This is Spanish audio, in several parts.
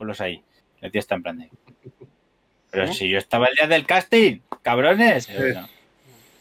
ponlos ahí. El tío está en plan de. Pero si yo estaba el día del casting, cabrones. No.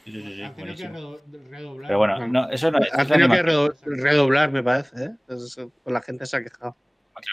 Sí, sí, sí, Han tenido que buenísimo. redo- redoblar. Pero bueno, no, eso no es. Ha es tenido que redoblar, me parece. ¿eh? Es- pues la gente se ha quejado.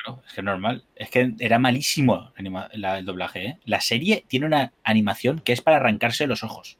Claro, es que es normal. Es que era malísimo la- el doblaje. ¿eh? La serie tiene una animación que es para arrancarse los ojos.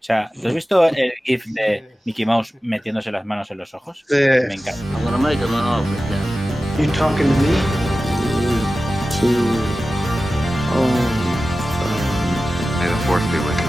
O sea, ¿tú has visto el GIF de Mickey Mouse metiéndose las manos en los ojos? Sí. Me encanta. I'm gonna make him an offer again. You talking to me? May the force be with you.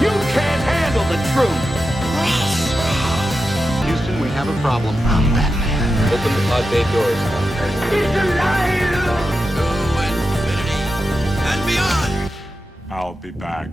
You can't handle the truth. Houston, we have a problem. I'm Batman. Open the pod bay doors. He's alive. To infinity and beyond. I'll be back.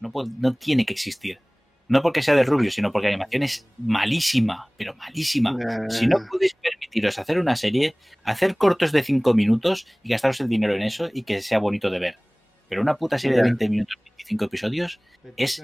No, puede- no tiene que existir. No porque sea de Rubio, sino porque la animación es malísima, pero malísima. Eh, Si no podéis permitiros hacer una serie, hacer cortos de 5 minutos y gastaros el dinero en eso y que sea bonito de ver. Pero una puta serie de Ya. 20 minutos, 25 episodios, es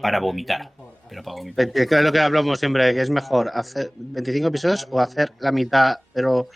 para vomitar. pero para vomitar. Es lo que hablamos siempre, que es mejor hacer 25 episodios o hacer la mitad, pero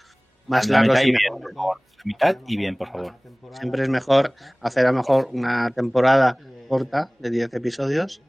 más La largos mitad y y bien, mejor. por favor. La mitad y bien, por favor. Siempre es mejor hacer a lo mejor una temporada corta de 10 episodios.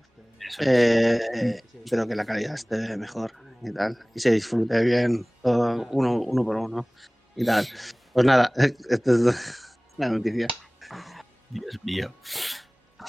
Eh, pero que la calidad esté mejor y tal. Y se disfrute bien todo uno, uno por uno y tal. Pues nada, esto es la noticia. Dios mío.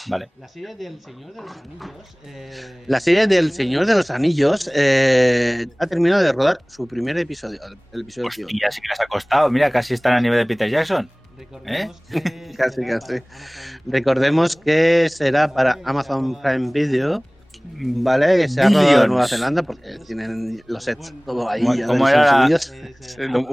Vale. La serie del Señor de los Anillos. eh, La serie del Señor de los Anillos eh, ha terminado de rodar su primer episodio, el, episodio. Hostia, sí que les ha costado. Mira, casi están a nivel de Peter Jackson. Recordemos ¿Eh? que Casi, será casi. para Amazon. Recordemos que será para Amazon Prime Video, ¿vale? Que se ha rodado en. Nueva Zelanda porque tienen los sets todo ahí. ¿Cómo- ya cómo de era la-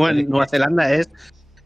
en Nueva Zelanda es,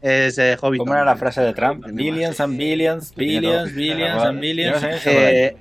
es eh. ¿Cómo era la frase de Trump? Billions and billions, billions, billions and billions. Eh,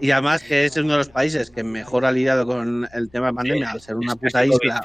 Y además que es uno de los países que mejor ha lidiado con el tema de pandemia, al ser una puta isla,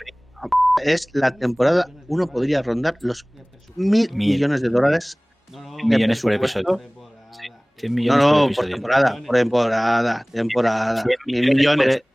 es la temporada, uno podría rondar los mil Mil. millones de dólares. No, no, millones por episodio. temporada. 100 No, millones no, por por episodio. temporada, por temporada, temporada. 100 Mil millones. por- e-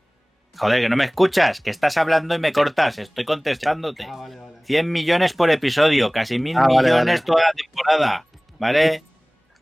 Joder, que no me escuchas, que estás hablando y me cortas, estoy contestándote. Ah, vale, vale. 100 millones por episodio, casi mil Ah, vale, millones vale. toda la temporada, ¿vale?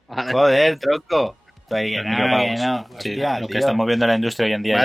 Vale. Joder, tronco. Tú ahí, que Los no, que videopagos. no. Sí, Hostia, lo que tío. estamos viendo en la industria hoy en día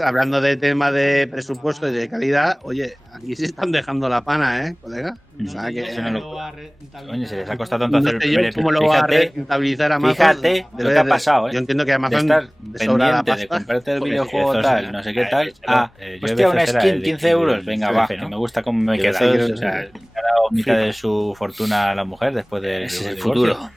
hablando de tema de presupuesto y de calidad, oye, aquí se están dejando la pana, ¿eh, colega? O sea que, Eso no lo- lo va a rentabilizar. Coño, se les ha costado tanto no hacer sé yo cómo lo va a Fíjate, rentabilizar Amazon. fíjate Debe lo que ha de- pasado, ¿eh? Yo entiendo que de Amazon estar de pendiente de comprarte el videojuego tal, eh, no sé qué eh, tal. eso, Ah, eh, hostia, de una skin, el- 15 el- euros. Venga, va, que me gusta cómo me Que queda. O sea, le ha dado mitad de su fortuna a la mujer después del Ese es el divorcio. futuro.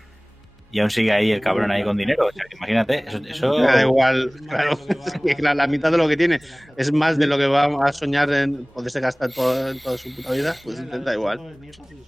Y aún sigue ahí el cabrón ahí con dinero. O sea, que imagínate, eso, da igual, claro, es que, la mitad de lo que tiene es más de lo que va a soñar en poderse gastar todo, en toda su puta vida, pues da igual.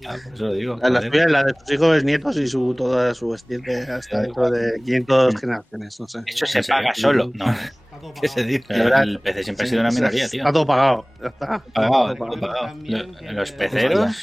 Ah, eso lo digo. La, suya, la de sus hijos, nietos y su toda su estirpe hasta dentro de 500 generaciones, no sé. Eso se paga solo. No, ¿qué se dice? El PC siempre ha sido una minoría, tío. Está todo pagado. ya está. Pagado, Todo pagado. Lo- Los peceros.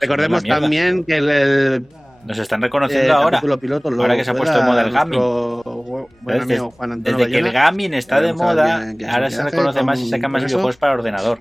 Recordemos también que el, el Nos están eh, reconociendo ahora. piloto lo ahora que se ha puesto de moda el nuestro bu- Buen Desde- amigo Juan que el gaming está de moda, ahora se reconoce más y con- saca más eso. videojuegos para ordenador.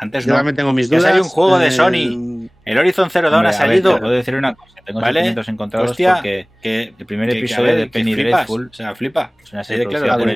Antes Yo no. también tengo mis dudas. salió un juego de eh, Sony. El Horizon Zero Dawn ha ver, salido. puedo decir una cosa. Tengo ¿Vale? sentimientos encontrados Hostia, porque que el primer episodio de Penny. Dreadful O sea, flipa. es una Sí, serie claro, producida por.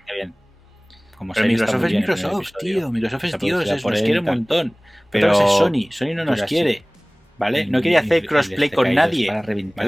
Está bien. Como Pero Microsoft es el Microsoft, tío. Microsoft es Dios, nos quiere un montón. Pero- es Sony. Sony no nos quiere. ¿Vale? No y- hacer y crossplay este con nadie.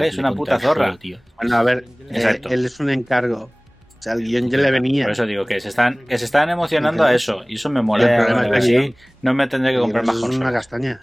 Es una puta zorra. tío. Bueno, a ver, eh, Exacto. él es un encargo. O sea, el guion ya le venía. Por eso digo que se están, que se están emocionando a eso. Y eso me mola. es que no me tendré que comprar más es una castaña.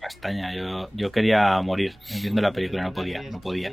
Castaña. Yo, yo quería morir viendo la película. No podía. No podía.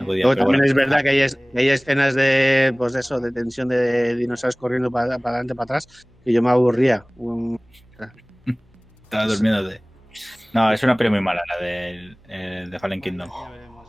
No podía. Luego también bueno. es verdad que hay, es- que hay escenas de, pues de eso, de tensión de dinosaurios corriendo para, para adelante, para atrás, que yo me aburría. Estaba durmiéndote. No, es una peli muy mala la del eh, de Fallen Kingdom.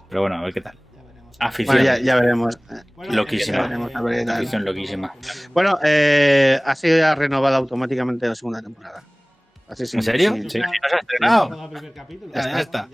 Pero bueno, a ver qué tal. Afición. Bueno, ya, ya veremos. Loquísima. Ya veremos a ver qué tal. Afición loquísima. Bueno, eh, ha sido renovada automáticamente la segunda temporada. Así ¿En serio? sí. Sí. ¿No se ha estrenado? Ya, Ya está.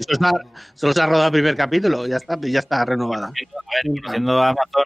Solo se ha- rodado el primer capítulo, ya está, ya está renovada. A ver, conociendo a Amazon,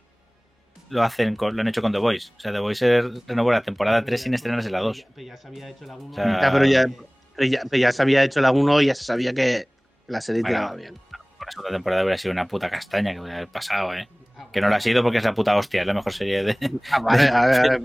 lo hacen con- lo han hecho con The Voice. O sea, The Voice renovó la temporada 3 sin estrenarse la 2. Pero ya se había hecho la 1. O sea, Ya, pero, ya, pero, ya, pero ya se había hecho la 1 y ya se sabía que la serie Bueno. tiraba bien. Por la segunda temporada hubiera sido una puta castaña que hubiera haber pasado, ¿eh? Que no lo ha sido porque es la puta hostia, es la mejor serie de, Ah, vale, a ver, a ver.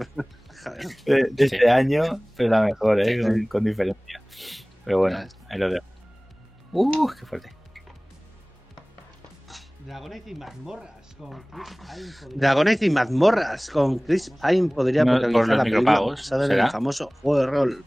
De- de Sí. este año, pero la mejor, ¿eh? Sí. Con, con diferencia. Pero bueno, ahí lo dejo. Uh, qué fuerte. Dragonite y mazmorras con Chris Pine. podría- Dragonite y mazmorras con Chris Pine podría No, protagonizar por los la película micropagos, basada en el famoso juego de rol.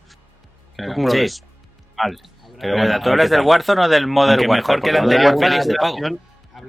Claro. ¿Cómo lo Sí. ves? Mal. Pero bueno, bueno, a ¿tú ver hablas qué del. Warzone o del Modern Warfare? mejor que la el anterior es de pago. hablando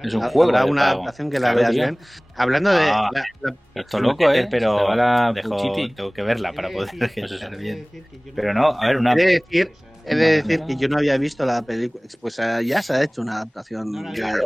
Es un juego habrá de una adaptación que la veas bien. Hablando de. Ah. la- la- Esto loco, ¿eh? Pero la dejo- Puchiti. tengo que verla para He de poder decir- bien. yo Pero no, a ver, una- he de decir, he de decir que yo no había visto la película. Pues eh, ya se ha hecho una adaptación. No la de-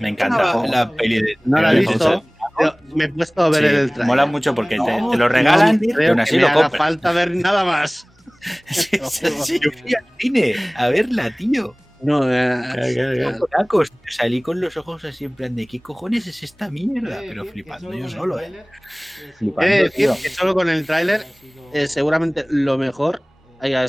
Me encanta No, la peli de. no la he visto, pero me he puesto a ver Sí, el trailer. mola mucho porque te, No, te lo No regalan y creo aún así lo compras. falta ver nada más. Sí, sí, sí, yo fui al cine a verla, tío. No, eh, Conacos, salí con los ojos así en plan de ¿qué cojones es esta mierda? Pero flipando yo solo, eh. eh, Flipando, tío. que solo con el tráiler eh, seguramente lo mejor haya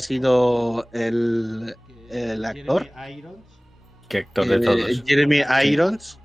sido el, el actor, Jeremy Irons, Qué actor de eh, todos. Jeremy Irons,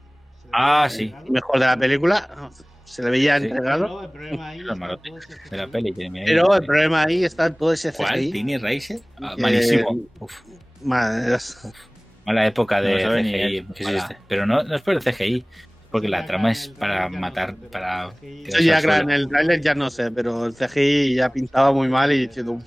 Ah, sí. mejor de la película. Se le veía Sí. entregado. Pero el problema ahí Los está malotes todo ese De la peli. que me- Pero el problema ahí está todo ese ¿Cuál? CGI. ¿Tiny Racer? Ah, que- malísimo. Uf, mala época No de CGI. existe. Pero no, no es por el CGI, porque la trama es para matar, para... Eso ya en el tráiler ya no sé, pero el CGI ya pintaba muy mal y diciendo,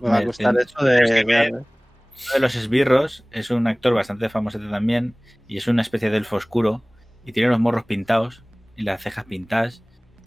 me va a costar en- eso de es que me- ver. Uno de los esbirros es un actor bastante famoso también y es una especie de elfo oscuro y tiene los morros pintados y las cejas pintadas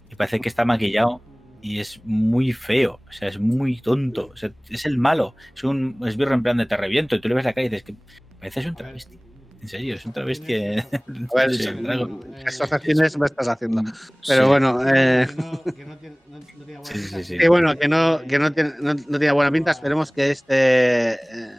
y parece que está maquillado y es muy feo, o sea, es muy tonto, o sea, es el malo, es un esbirro en plan de te reviento y tú le ves la cara y dices que pareces un travesti. En serio, es un travesti. eh. A ver, Sí, sí, Dragon. Eh, ¿qué asociaciones me estás haciendo? Sí. Pero bueno, eh, Que no, que no tiene, no, no tiene buena Sí, sí, pinta. sí. que bueno, que no, que no tiene, no, no tiene buena pinta. Esperemos que este, eh,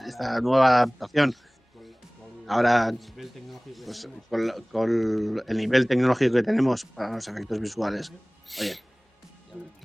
esta nueva adaptación, Ahora, pues, con, el nivel tecnológico que tenemos para los efectos visuales, oye,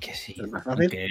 Que sí. es más fácil. Que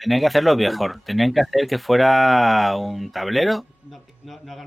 tenían que hacerlo mejor. Tenían que hacer que fuera un tablero,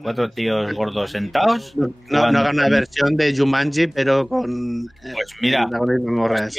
cuatro tíos gordos sentados. No, no, hagan una versión de Jumanji, pero con. eh, Pues mira, la has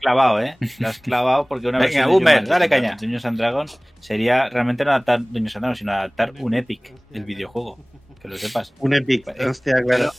clavado, ¿eh? La has clavado porque una Venga, boomer, Jumanji dale caña. Dungeons and Dragons sería realmente no adaptar Dungeons and Dragons, sino adaptar un Epic, el videojuego. Que lo sepas. Un Epic, Vale. hostia, claro.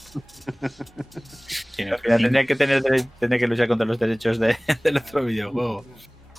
Al final tendría que tener tendría que luchar contra los derechos de- del otro videojuego.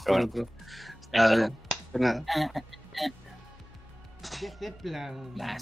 Pero bueno, Está bien. Pues nada. DC planea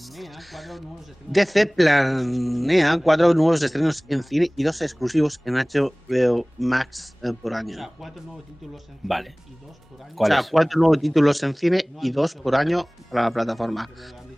cuatro nuevos estrenos. DC planea cuatro nuevos estrenos en cine y dos exclusivos en HBO Max eh, por O sea, año. cuatro nuevos títulos en cine Vale. y dos por año. O ¿Cuál sea, cuatro nuevos títulos en cine y dos por año para la plataforma.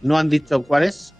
No han dicho cuáles,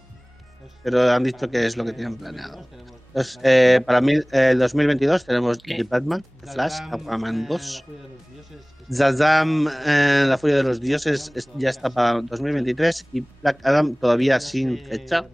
pero han dicho que es lo que tienen planeado. Entonces, eh, para mí, eh, el 2022 tenemos ¿Qué? The Batman, The Flash, Aquaman eh, 2. Zazam, eh, La Furia de los Dioses, es- ya está para 2023 y Black Adam todavía sin fecha,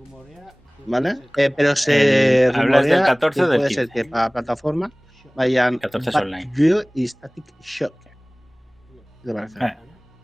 ¿vale? Eh, pero se Eh, hablas del rumorea 14 que del puede ser 15? que para plataforma vayan 14 es online. Y Static Shock. ¿Qué te parece? Eh,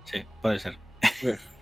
sí, puede ser.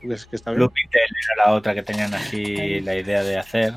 ¿Ves que está bien? Blue Beetle era la otra que tenían así la idea de hacer.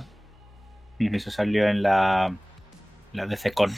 Y eso salió en la, la DCCon.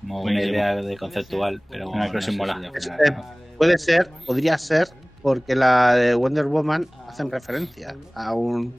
Como una idea de conceptual, pero Una no sé si Este, Puede ser, podría ser, porque la de Wonder Woman hacen referencia a un.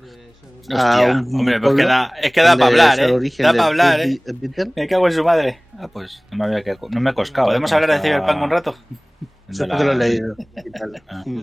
A Hostia, un hombre, pues queda, es que da para hablar, es el ¿eh? origen Da de para hablar, ¿eh? Me cago en su madre. Ah, pues no me, había que- no me he coscado. ¿Podemos ¿eh? hablar de Cyberpunk un rato? Eso No porque lo he la- leído. y tal. Ah. Mm.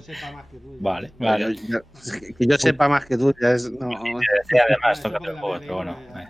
Vale, Vale, vale. yo- yo- que yo sepa más que tú, ya es. No, no, Sí, además, toca el juego, pero bueno. eh.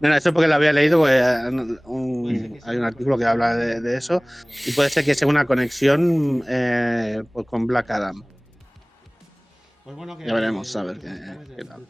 no, eso porque lo había leído, porque, eh, un- hay un artículo que habla de, de eso, y puede ser que sea una conexión eh, pues con Black Adam. Ya veremos, a ver qué, qué tal.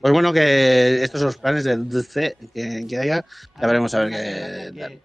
Pues bueno, que estos son los planes del DC que, que haya, ya veremos a ver qué tal.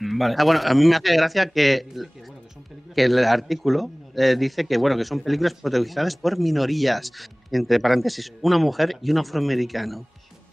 Vale. Ah, bueno, a mí me hace gracia que, que el artículo eh, dice que bueno que son películas protagonizadas por minorías, entre paréntesis, una mujer y un afroamericano,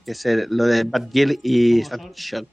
que es el- lo de Bad Girl y Shock.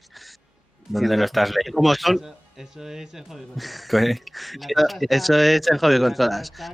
¿Dónde lo estás leyendo? Como son, Eso es en hobby está- Eso es en hobby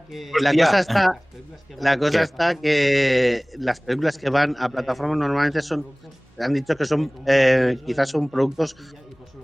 que- La cosa está, las películas que van la cosa a- está que las películas que van a plataformas normalmente son, han dicho que son, eh, quizás son productos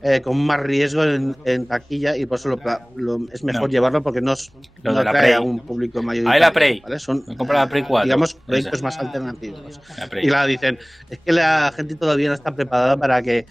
eh, con más riesgo en, en taquilla y por eso lo es mejor No. llevarlo porque no, no de la Play. a un público mayor. Ahí la Play. Son, Me compro la Play 4. digamos, proyectos más alternativos. La. Y la dicen, es que la gente todavía no está preparada para que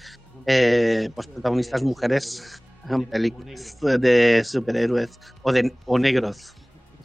eh, pues protagonistas mujeres películas de superhéroes o de o negros,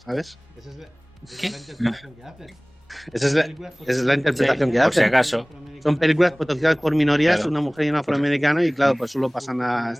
¿sabes? Esa es la- esa ¿Qué? es la interpretación que hacen. Esa es la, esa es la interpretación Sí, que por si hacen. acaso. Son películas potenciadas por minorías, Claro. una mujer y un afroamericano, y claro, pues solo pasan a, a-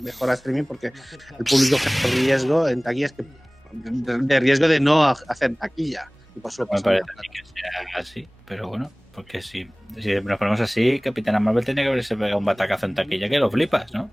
mejor a streaming porque el público que de riesgo en taquilla es que de, riesgo de no ha- hacer taquilla. Y por eso pasan a- parece a mí que sea así, pero bueno, porque si, si nos ponemos así, Capitana Marvel tenía que haberse pegado un batacazo en taquilla que lo flipas, ¿no?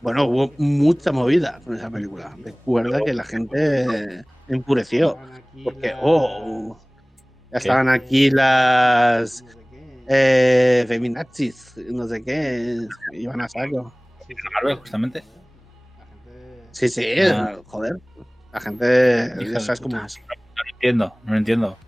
Bueno, hubo mucha movida con esa película. Recuerda que la gente enfureció. Porque, oh, ya estaban aquí las eh, feminazis, no sé qué, iban a saco. Marvel, justamente. Sí, sí, Ah. joder. La gente, sabes cómo es. No lo entiendo, no lo entiendo.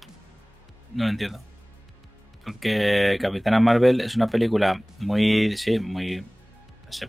No lo entiendo. Porque Capitana Marvel es una película muy, sí, muy... sé,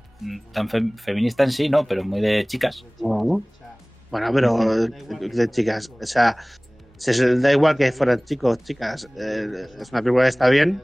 tan fe- feminista en sí, ¿no? Pero muy de chicas. Bueno, pero de chicas, o sea, se- da igual que fueran chicos, chicas. eh, es una película que está bien,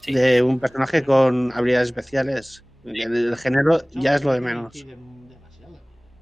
Sí. de un personaje con habilidades especiales. El, el género ya es lo de menos.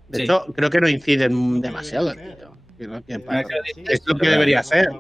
De Sí. hecho, creo que no inciden demasiado, tío. Creo que es lo que debería ser,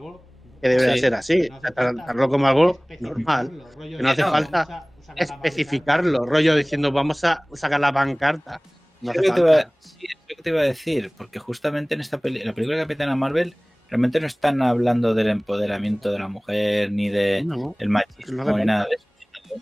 que debería Sí. ser así. O sea, tratarlo como algo normal. Que no hace falta especificarlo, rollo diciendo vamos a sacar la pancarta. No sí, es lo que te iba a decir, porque justamente en esta peli la película de Capitana Marvel realmente no están hablando del empoderamiento de la mujer ni de No, el No machismo ni nada de eso,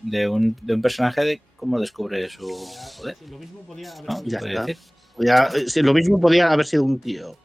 de un, de un personaje de cómo descubre su poder, Lo mismo podía haber Ya está. decir. ya, sí, lo mismo podía haber sido un tío.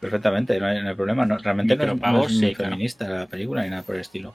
Perfectamente, no hay, no hay problema. No, realmente no es, es sí, ni claro. feminista la película ni nada por el estilo.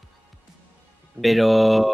Pero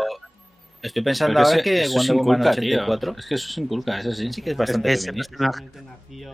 estoy pensando ahora que Wonder Woman inculca, tío. 84 Es que eso se inculca, eso sí. sí que es bastante Ese feminista. personaje,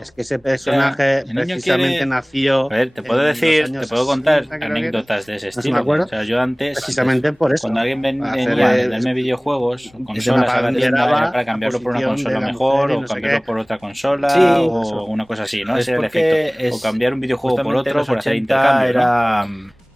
es que ese personaje precisamente quiere- nació A ver, te puedo decir, te puedo contar 60, creo que anécdotas de ese No estilo. O sea, yo antes, precisamente por eso. cuando alguien venía a venderme videojuegos, consolas a la tienda, era para cambiarlo por una consola mejor o no cambiarlo qué. por otra consola Sí, o eso. una cosa así, ¿no? Es Ese era el efecto. O es- cambiar un videojuego por otro por hacer 80 intercambio, ¿no? era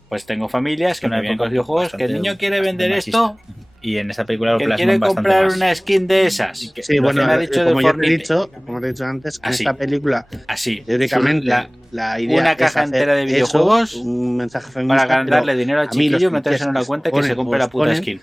Pues tengo familias que Una me vienen con videojuegos que el niño quiere vender esto. Y en esta película lo que plasman quiere bastante comprar más. una skin de esas. Y que Sí, bueno, que ha dicho de como yo te he dicho, como te he dicho antes, en Así. esta película, así, teóricamente, la- la idea una es caja hacer entera de eso, videojuegos un mensaje feminista, para pero ganarle dinero al a chiquillo, meterse en una que cuenta y que se compre la puta ponen, skin.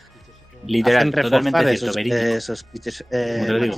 Literal, totalmente reforzar cierto, esos, verídico. eh, esos eh, te lo digo.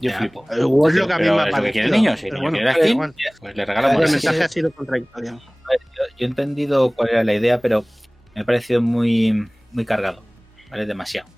Yo Ya. flipo. Es lo que a mí Pero me ha que el parecido, niño, si el pero bueno, quiere skin, pues le El regalamos la mensaje skin. ha sido contradictorio. yo, yo he entendido cuál era la idea, pero me ha parecido muy, muy cargado, ¿vale? Demasiado.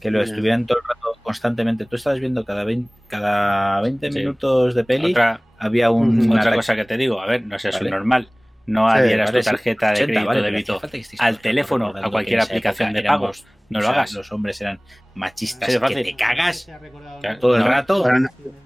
Que lo Ya. estuvieran todo el rato constantemente. Tú estabas viendo cada 20, cada 20 Sí. minutos de peli, Otra, había un, otra ataque. cosa que te digo, a ver, no sé, eso Vale. es normal. No Sí, adhieras Vale, tu tarjeta de 80, crédito vale, débito al teléfono, a cualquier aplicación de éramos- pagos. No o lo sea, hagas. Los hombres eran machistas Sí, que te cagas Claro, todo el no. rato.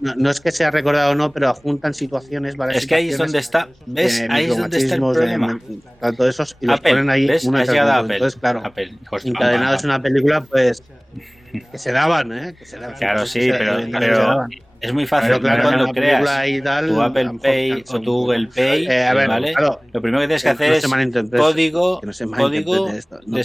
No, no- es que sea recordado o no, pero juntan situaciones. Es que ahí es donde está, ¿ves? de Ahí es donde está el de problema. men- tanto esos y los Apple, ponen ahí ¿ves? una de. Apple. Entonces, claro, Apple, hijos de encadenado es una película, pues que se daban, ¿eh? Que se daban. Claro, sí, pero, pero daban. Es muy fácil. Pero claro, cuando creas y tal, tu a Apple Pay o tu. Google Pay, Eh, a ver, ¿vale? claro, Lo primero que tienes que que hacer no es código, que no se código malinterprete esto, no de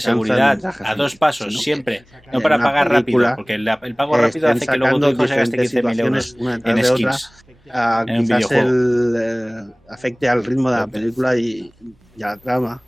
seguridad a dos pasos, siempre. No para pagar rápido, porque el, el pago eh, rápido hace que luego tu hijo se gaste 15.000 diferentes euros en otra, skins. a en un quizás el, eh, afecte al ritmo de la película y, y a la trama.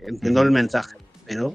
Entiendo el mensaje, pero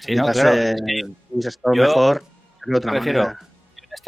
Sí, no, quizás claro. eh, estado Yo mejor otra prefiero-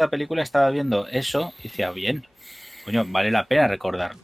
esta película estaba viendo eso y decía, bien, coño, vale la pena recordarlo.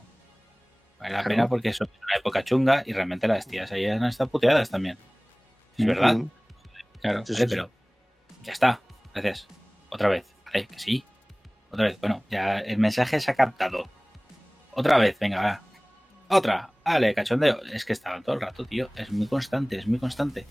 Vale la Claro. pena porque eso es una época chunga y realmente las tías ahí han estado puteadas también. Es verdad. Claro, Sí, vale, sí, sí. pero ya está. Gracias. Otra vez. Vale, que sí. Otra vez. Bueno, ya el mensaje se ha captado. Otra vez, venga, va. Otra. Vale, cachondeo. Es que estaban todo el rato, tío. Es muy constante, es muy constante.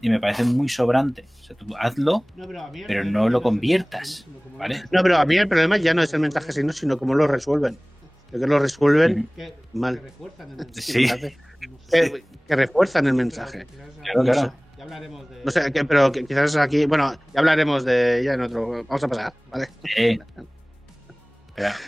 Y me parece muy sobrante. O sea, tú hazlo, No, pero, no lo conviertas, ¿vale? No, pero a mí el problema ya no es el mensaje, sino, sino cómo lo resuelven. Lo que lo resuelven Que, Mal. que refuerzan el mensaje. Sí. que, que refuerzan el mensaje. Claro, claro. Ya hablaremos de. No sé, que- pero que quizás aquí, bueno, ya hablaremos de ya en otro. Vamos a pasar, ¿vale? Eh.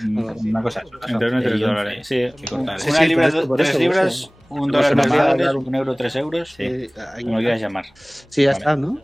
Sí. una cosa. Entre uno y tres Eh, dólares. Sí, hay que cortar. Sí, Una sí, libra, por tres eso, libras, un dólar, a dólares, un- euro, tres euros. Sí, como lo quieras llamar. Sí, ya Vale. está, ¿no?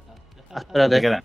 Ah, ¿Qué te espérate. queda?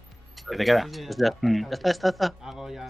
¿Qué te queda? Sí, sí, Pues ya. Mm. Ya está, está, está.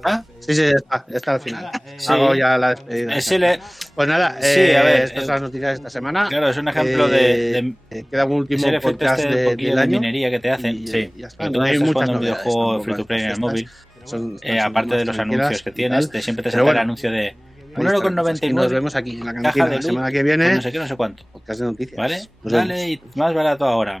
¿Ah? Sí, sí, ya está, ya está al Pues final. eh, Hago ya la despedida. Le- Pues nada, Sí, eh, a ver, estas eh, son las noticias de esta semana. Claro, es un ejemplo de, de- Eh, queda un último podcast este de- del de minería que te hacen. Y, sí. eh, ya está. No hay muchas un videojuego free to play en el móvil. Son- eh, aparte de los anuncios que tienes, te siempre te sale el bueno, anuncio de Ahí un euro está, con pues aquí Nos 99, vemos aquí en la caja cantina de la semana que viene. no sé qué, no sé cuánto. Podcast de noticias. ¿Vale? Dale, y más barato ahora,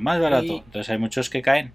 más barato. Y- Entonces hay muchos que caen.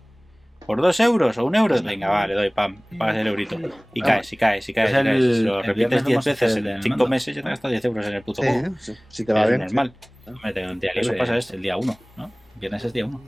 ¿Por dos euros o un euro? Venga, vale, doy, pam, pagas el eurito. Y caes, y caes, y caes, y Es el- caes. Si lo el repites viernes 10 vamos a hacer veces el en del 5 mando. meses, ya te has gastado 10 euros en el puto Sí, juego. sí, si te va es bien. normal. Hombre, tengo un día Eso pasa este, el día 1, ¿no? Viernes es día 1.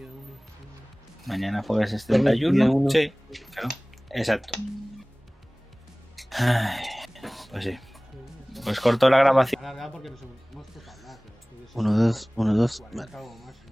Mañana jueves es Día 31. uno. Sí, Claro. exacto. Ay, pues sí. Pues corto la grabación. Uno, dos, uno, dos. 40 o máximo,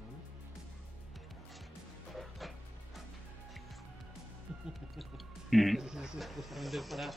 ¿no? Mm.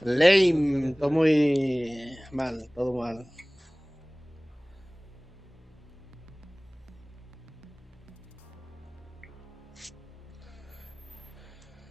Lame, todo muy mal, todo mal.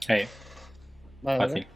Eh, Vale, fácil.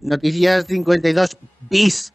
Noticias 52 bis.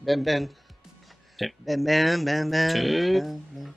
Ven, ven. Sí. Ven, ven, ven, ven. Sí. ven, ven.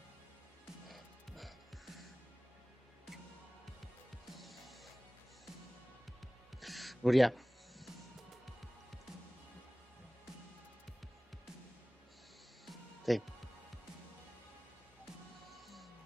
Sí.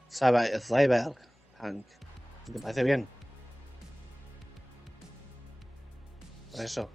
Cyberpunk. ¿Te parece bien? Por eso.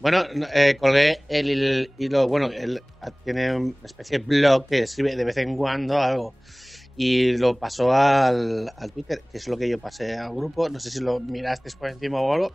Bueno, no, eh, colgué el hilo. Bueno, él tiene una especie de blog que escribe de vez en cuando algo. Y lo pasó al, al Twitter, que es lo que yo pasé al grupo. No sé si lo miraste por encima o algo.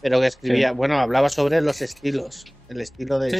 Pero que escribía, Sí. bueno, hablaba sobre los estilos. El estilo de Sí.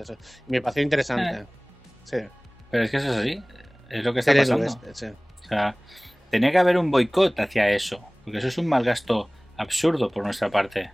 Eso. Y me pareció interesante. Eh. Sí. Pero es que eso es así. Es lo que está pasando. oeste, sí. O sea, tenía que haber un boicot hacia eso. Porque eso es un mal gasto absurdo por nuestra parte.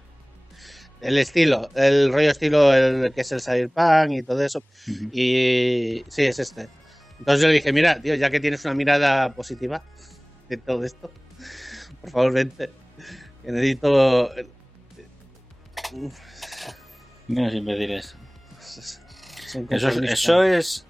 El estilo, el rollo estilo el que es el Cyberpunk y todo eso. Y sí, es este. Entonces yo le dije, mira, tío, ya que tienes una mirada positiva de todo esto, por favor, vente. Que necesito. Menos imbéciles. Son Eso es, eso es.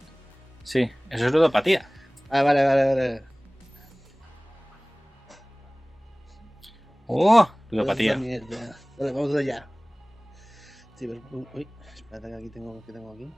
Sí, eso es ludopatía. Ah, vale, vale, vale. ¡Oh! Ludopatía. Vale, vamos allá. Cyberpunk. Uy, espérate que aquí tengo, que tengo aquí.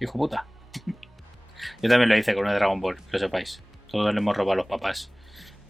Hijo puta. Yo también lo hice con un Dragon Ball, que lo sepáis. Todos le hemos robado a los papás.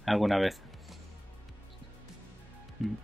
Alguna vez. Mm.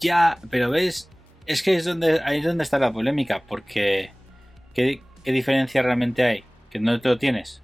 Ya, pero ves, es que es donde ahí es donde está la polémica, porque ¿qué, qué diferencia realmente hay? Que no te lo tienes.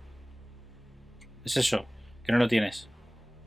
Es eso, que no lo tienes,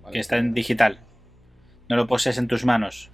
Vale. que está en digital. No lo posees en tus manos.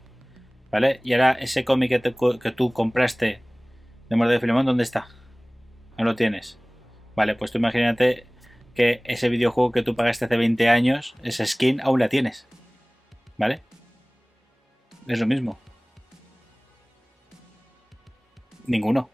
¿Vale? Y ahora ese cómic que, te que tú compraste de Morde de Filemón, ¿dónde está? No lo tienes. Vale, pues tú imagínate que ese videojuego que tú pagaste hace 20 años, esa skin aún la tienes. ¿Vale? Es lo mismo. Ninguno.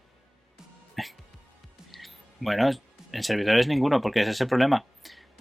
bueno, en servidores ninguno, porque ese es el problema.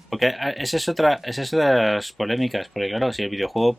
Porque ah, esa es otra, esa es otra de las polémicas, porque claro, si el videojuego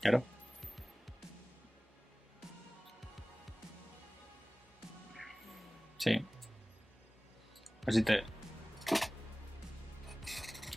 Claro. Sí. Así te.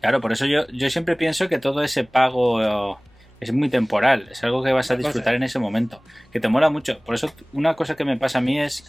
Claro, por eso yo, yo siempre pienso que todo ese pago es muy temporal. Es algo que vas a disfrutar en ese momento. Que te mola mucho. Por eso, una cosa que me pasa a mí es.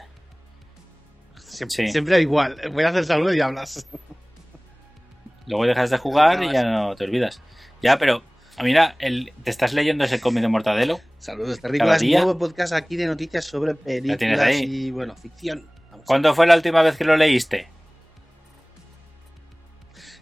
Siempre, Sí. siempre igual. Voy a hacer saludos y hablas. Luego dejas de jugar y ya no te olvidas. Ya, pero, mira, el, te estás leyendo ese cómic de Mortadelo. Saludos, terrícolas. Nuevo podcast aquí de noticias sobre películas ahí. y, bueno, ficción. Vamos. ¿Cuándo fue la última vez que lo leíste?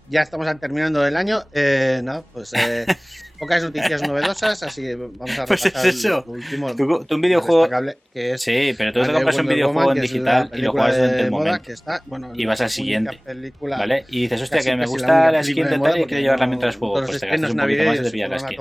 Ya estamos terminando el año. Eh, no, pues eh, pocas noticias novedosas, así que vamos a Pues repasar es eso. lo último. Tú, tú un videojuego. que es Sí, pero tú te de compras un videojuego Woman, en digital y lo juegas durante de el momento. que está, bueno, Y vas al siguiente, película- ¿Vale? Y dices, hostia, casi- que me gusta la skin de de tal y quiero llevarla mientras juego. Pues te gastas un poquito más y te navideños pillas la skin.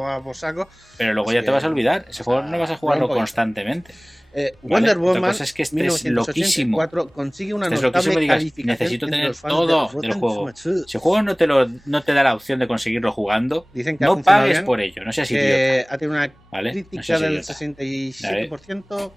Pero luego ya te vas a olvidar. Ese juego no vas a jugarlo constantemente. Eh, Vale, Wonder otra Woman cosa es que loquísimo. 1984 consigue una Estés notable loquísimo calificación necesito tener todo de del juego. Si el juego no te, lo, no te da la opción de conseguirlo jugando, Dicen que ha no pagues bien, por ello. No seas idiota. ha tenido una ¿Vale? No crítica seas del idiota. 67%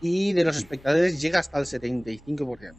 y de los espectadores llega hasta el 75%.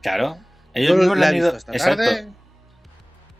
Claro. Ellos la lo han ido. Exacto. tarde.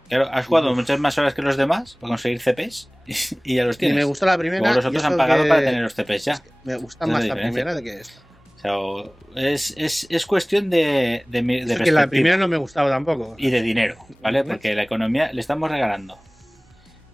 Claro, has jugado muchas más horas que los demás para conseguir CPs y ya los Y tienes. me gustó la primera. Luego los y otros han pagado que- para tener los CPs ya. es que Me gusta es más la primera de que esta. O sea, es, es, es cuestión de, de, Eso que la primera no me gustaba tampoco. y de dinero, ¿vale? Porque la economía le estamos regalando.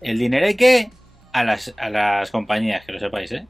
El dinero hay que a las, a las compañías, que lo sepáis, ¿eh?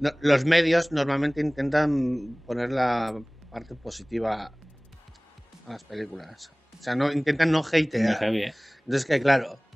No, los medios normalmente intentan poner la parte positiva a las películas. O sea, no intentan no hatear. Entonces, que claro.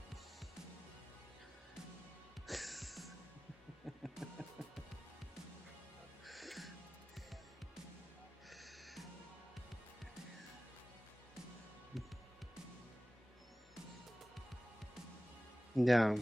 Ya.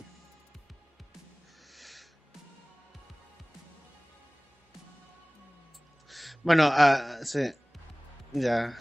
Bueno, ah, sí. Ya.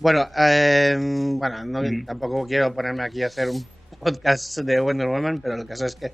Bueno, eh, bueno, no- Mm. tampoco quiero ponerme aquí a hacer un podcast de Wonder Woman, pero el caso es que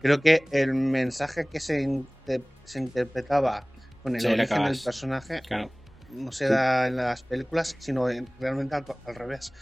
creo que el mensaje que se, inte- se interpretaba con el Sí, origen del personaje Claro. no se da en las películas, sino en- realmente al, al revés.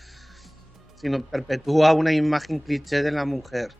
Sino perpetúa una imagen cliché de la mujer.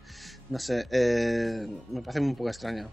No sé, eh, me parece un poco extraño.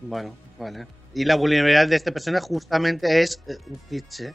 Bueno, vale. Y la vulnerabilidad de este personaje justamente es eh, un cliché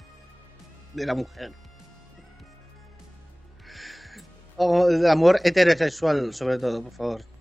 de la mujer. O del amor heterosexual, sobre todo, por favor.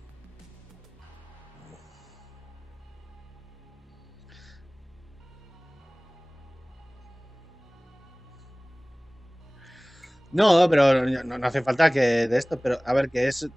No, pero no, no hace falta que de esto, pero a ver, que es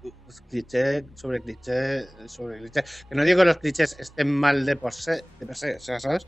cliché sobre cliché sobre cliché. Que no digo que los clichés estén mal de por se, de per se, ¿sabes?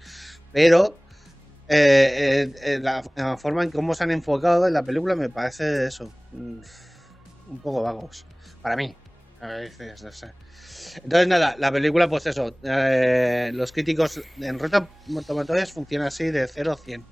Pero eh, eh, eh, la, forma en cómo se han enfocado en la película me parece eso. mm, Un poco vagos. Para mí. A veces, no sé. Entonces, nada, la película, pues eso. los críticos en Rotten Tomatoes funciona así de 0 a 100.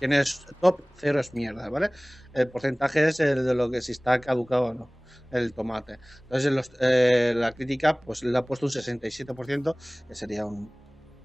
Tienes top, 0 es mierda, ¿vale? El porcentaje es el de lo que si está caducado o no, el tomate. Entonces, los- eh, la crítica, pues le ha puesto un 67%, que sería un,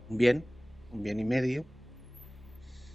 un bien, un bien y medio.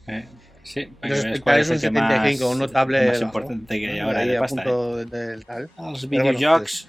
Eh, Sí, cuál espectadores es un el que más- 75, un notable. más bajo. importante que ahora de pasta. ¿eh? punto del tal. A Los bueno, videojuegos.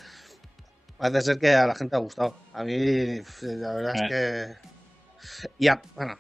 Parece ser que a la gente ha gustado. A mí, la verdad es que. Y, a- bueno,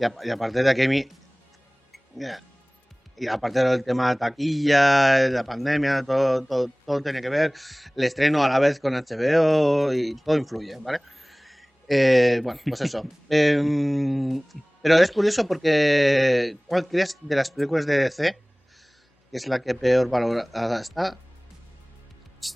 y, a- y aparte de que a mí. Y aparte del tema de taquilla, la pandemia, todo, todo, todo tiene que ver. El estreno a la vez con HBO y todo influye, ¿vale? Eh, bueno, pues eso. Em, pero es curioso porque. ¿Cuál crees de las películas de DC? Que es la que peor valorada está.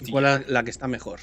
¿Y ¿Cuál es la que está mejor?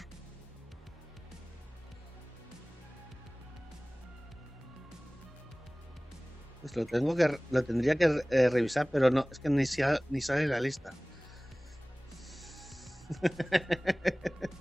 Pues lo tengo que lo tendría que eh, revisar, pero no, es que ni, ni sale la lista.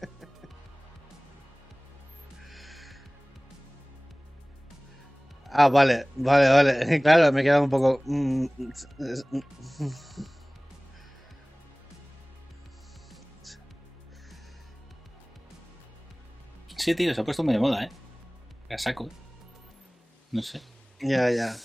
Ah, vale, vale, vale. Claro, me he quedado un poco. mm, es- mm, Sí, tío, se ha puesto muy de moda, ¿eh? La saco. ¿eh? No sé. Ya, ya.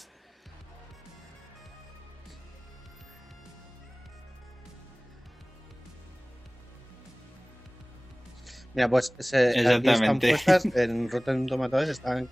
Mira, pues se, aquí están puestas en Rotten Tomatoes, están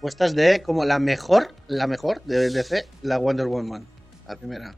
puestas de como la mejor, la mejor de DC, la Wonder Woman, la primera.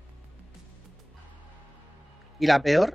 Y la peor,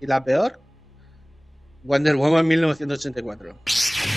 y la peor, Wonder Woman 1984.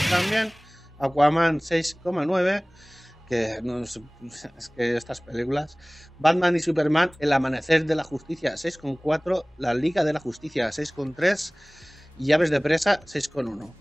También Aquaman 6,9, que no es, es que estas películas. Batman y Superman, El Amanecer de la Justicia 6,4, La Liga de la Justicia 6,3 y Llaves de Presa 6,1.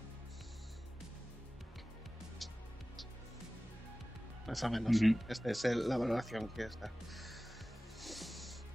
Más o menos. Esta es el- la valoración que está.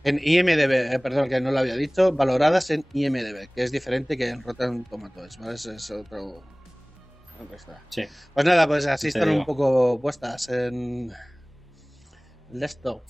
En IMDB, eh, perdón, que no lo había dicho, valoradas en IMDB, que es diferente que en Rotten Tomatoes, ¿vale? Es otro. Sí. Pues nada, pues así están un poco puestas en esto.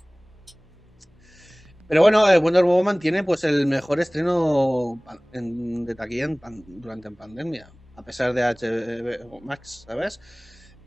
Pero bueno, eh, Wonder Woman tiene pues el mejor estreno en- de taquilla en durante en pandemia, a pesar de HBO Max, ¿sabes?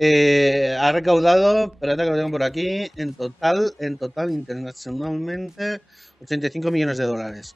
Eh, ha recaudado, espérate que lo tengo por aquí, en total, en total internacionalmente 85 millones de dólares.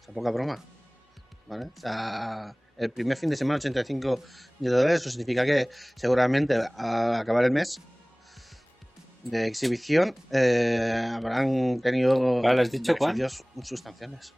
O sea, poca broma. ¿Vale? O sea, el primer fin de semana 85 millones de dólares, eso significa que seguramente al acabar el mes de exhibición eh, habrán tenido ¿Cuál has dicho, cuál? sustanciales.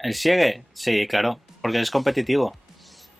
¿El Sigue? Sí, claro, porque es competitivo.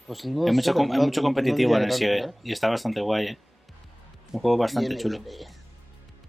Pues no hay mucho, hay mucho competitivo en el ¿eh? y está bastante guay, ¿eh? Un juego bastante chulo.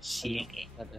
Espérate.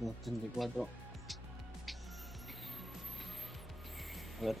84. A ver.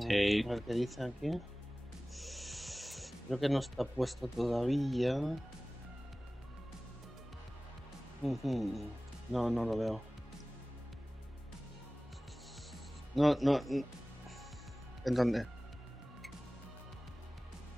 Sí. A ver qué dice aquí. Creo que no está puesto todavía. No, no lo veo. No, no. no. ¿En dónde?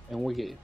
En Wiki.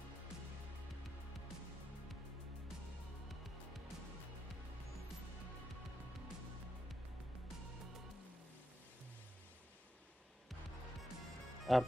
Ah.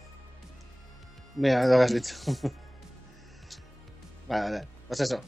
Mira lo has dicho. vale, vale. Pues eso.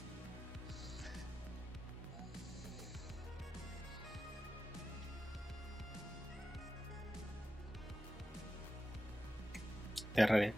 Qué raro.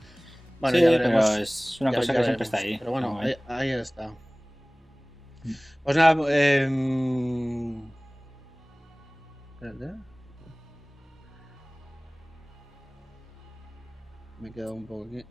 Bueno, sí, ya pero es una Ya- cosa ya que siempre veremos. está ahí. Pero bueno, ahí, ahí está. Pues nada, eh... espérate. Me he quedado un poco aquí.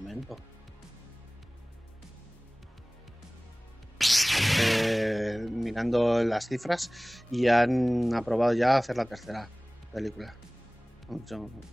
Un momento. Eh, mirando las cifras y han aprobado ya hacer la tercera película.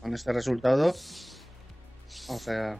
Con este resultado, o sea,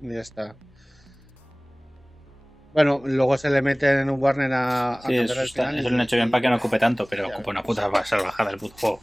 ya está. Bueno, luego se le mete en un Warner a, Sí, eso, el está, final eso y- lo han hecho bien para que no ocupe tanto, pero ocupa una puta salvajada el puto juego.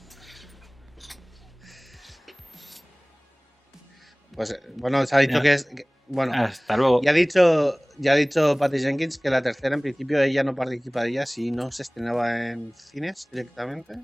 Pues eh, bueno, se ha dicho que es. que- bueno, Hasta luego. ya ha dicho, ya ha dicho Patty Jenkins que la tercera en principio ella no participaría si no se estrenaba en cines directamente.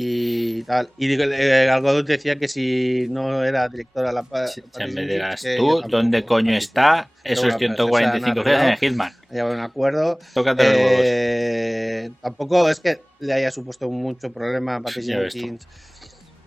Y tal. Y digo, eh, Algodón decía que si no era directora la Si Patty me dirás tú dónde coño está esos bueno, pero eso se han 145 gigas en. Hitman. Haya un acuerdo. Tócate los huevos. Eh, tampoco es que le haya supuesto mucho problema a Patty tú. Jenkins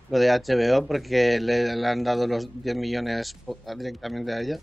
lo de HBO porque le, le han dado los 10 millones directamente a ella.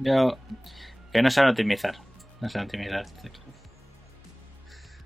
Yo, que no saben optimizar. No saben optimizar.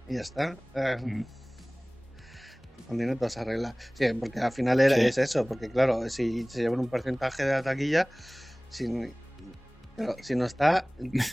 Y ya está. Eh, Mm. Con dinero todo se arregla. Sí, porque al final era, Sí. es eso, porque claro, si se llevan un porcentaje de la taquilla, sin, Pero si no está,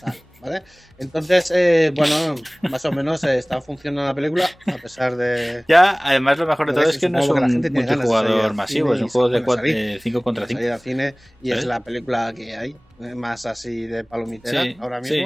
tal, ¿vale? Entonces, eh, bueno, más o menos eh, está funcionando la película, a pesar de. Ya, además lo mejor de todo es que no es un multijugador masivo, es un juego de pone a salir. 5 contra 5. salir al cine y ¿Sabes? es la película que hay, eh, más así de palomitera Sí, ahora sí.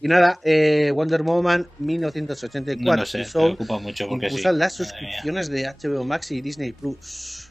Y nada, eh, Wonder Woman 1984 No lo sé, Soul ocupa mucho porque sí. las suscripciones de HBO Max y Disney Plus.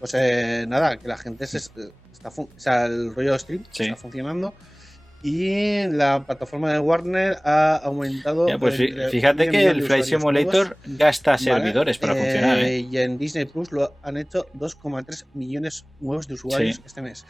Pues eh, nada, que la gente se, está fun- o sea, el rollo stream Sí. está funcionando y la plataforma de Warner ha aumentado. Ya, pues fíjate que el de Flight Simulator nuevos, gasta ¿vale? servidores para Eh, funcionar, ¿eh? Y en Disney Plus lo han hecho 2,3 millones nuevos de usuarios Sí. este mes.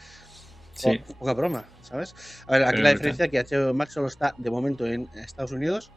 Sí. Poca broma, ¿sabes? A ver, aquí Pero la diferencia es que HBO Max solo está de momento en Estados Unidos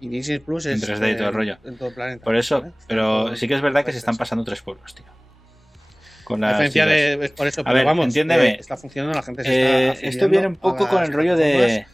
y Disney Plus En es 3D y todo el en- rollo. en todo el planeta. Por eso, pero sí que es verdad que se están pasando tres pueblos, tío. Con La diferencia de, es por eso, A pero ver, vamos, entiéndeme. eh, está funcionando, la gente se Eh, está esto afiliando viene un poco con el rollo de,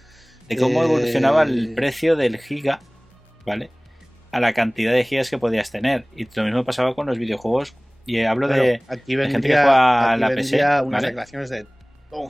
cómo Eh, evolucionaba el precio del giga, ¿vale? A la cantidad de gigas que podías tener. Y lo mismo pasaba con los videojuegos. Y hablo Claro, de aquí de gente que vendría, juega a la vendría PC, unas ¿vale? declaraciones de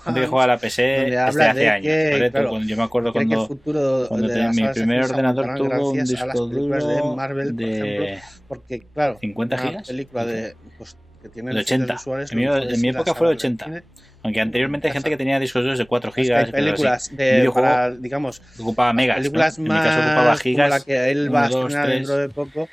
Hanks, juega a la PC donde habla hace de años, claro, yo me acuerdo cuando, futuro cuando de tenía mi de primer ordenador tuvo un a disco películas de duro Marvel, por ejemplo, de porque claro, 50 una gigas. película de pues, que tiene El cientos de 80. usuarios, En mi- en mi a época fue el salas de 80. cine. Aunque anteriormente hay gente que tenía discos duros de 4 Es que gigas, hay películas de, para, digamos, ocupaba megas. ¿no? películas En mi más caso ocupaba como la gigas. que él uno, va a dos, estrenar dentro de poco.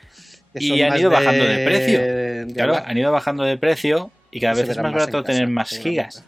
Y han más ido bajando de precio. de Claro, han ido bajando de precio y cada vez es más más barato tener más gigas.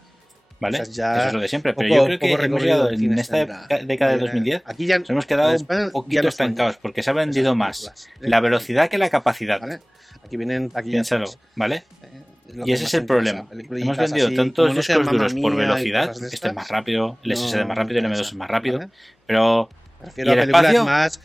¿Vale? O sea, ya Eso es lo de siempre. Pero poco- yo creo que hemos llegado en esta década de Vale, 2010. Aquí ya Nos hemos quedado España un poquito no estancados porque se ha vendido más la velocidad que la capacidad. ¿Vale? Aquí vienen taquillas. Piénsalo, ¿vale? eh, es Y ese es el problema. Hemos vendido así, tantos no discos duros por velocidad, esté estas, más rápido, el SSD no más rápido, el M2 interesa, es más rápido, ¿vale? pero Prefiero ¿Y el espacio? más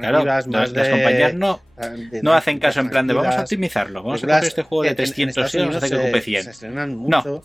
claro, más las, de, compañías no, de- no hacen caso en plan de vamos a optimizarlo, vamos a coger este juego de en- en 300 Estados y vamos a hacer que ocupe se- 100. Se No.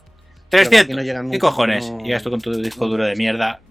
Mucho. pero aquí 300. no llegan ¿Qué nunca, cojones? no- Llegas tú con tu disco duro de mierda.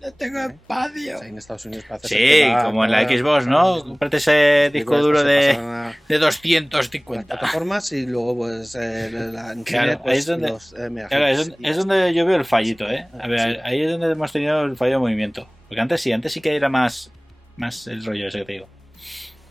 No tengo ¿Eh? espacio. O sea, en Estados Unidos parece Sí, como en la Xbox, ¿no? Cómprate ese disco duro de, a- de las 250. plataformas y luego pues eh, la, en Claro, cine, ahí pues, es donde- los, eh, Claro, es, donde- es donde yo veo el fallito, ¿eh? A ver, Sí. ahí es donde hemos tenido el fallo de movimiento. Porque antes sí, antes sí que era más, más el rollo ese que te digo.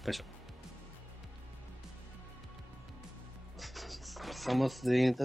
Pues eso. Estamos de-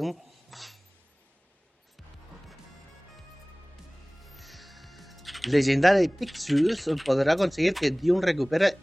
Legendary Pictures podrá conseguir que Dune recupere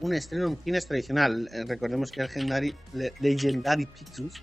un estreno en cines tradicional. Eh, recordemos que Legendary, Le- Legendary Pictures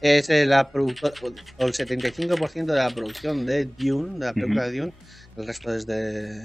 es eh, la productora, o el 75% de la producción de Dune, de la película de Dune. El resto es de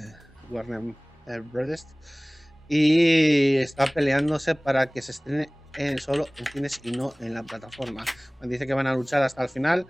Warner eh, Brothers. Y está peleándose para que se estrene en, solo en cines y no en la plataforma. Dice que van a luchar hasta el final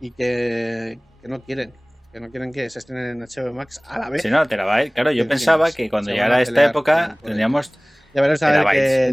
y que, que no quieren. Que no quieren que se estrenen en HBO Max a la vez. Si no, terabyte. Claro, yo En pensaba que cuando llegara esta pelear época tendríamos Ya veremos a ver qué tal. Hasta de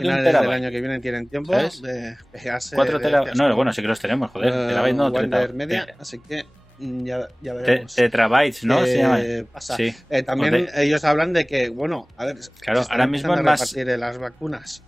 finales del terabyte. año que viene tienen tiempo ¿Sabes? de pegarse. 4 de- terabytes. No, bueno, sí que los tenemos, joder. eh, Terabytes no, Wonder treta- Media, te- así que mm, ya, ya te- veremos. tetrabytes, ¿no? Se llaman. pasa. Sí. Eh, también ellos hablan de que, bueno, a ver, Claro, ahora mismo es a más- eh, las vacunas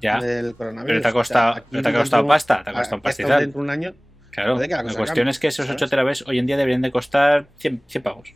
Ya. del coronavirus. Pero te ha O sea, costado, pero te ha costado pasta, te ha costado un pastizal. Dentro de un año, Claro, la cuestión es que esos 8 ¿sabes? terabytes hoy en día deberían de costar 100, 100 pavos.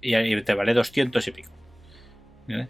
Y, y te vale 200 y pico. ¿Vale?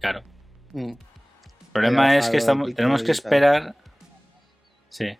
Claro. mm, El problema es que estamos, tenemos que esperar. Sí,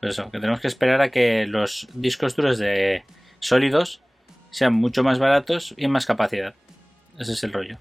por eso, que tenemos que esperar a que los discos duros de sólidos sean mucho más baratos y en más capacidad. Ese es el rollo.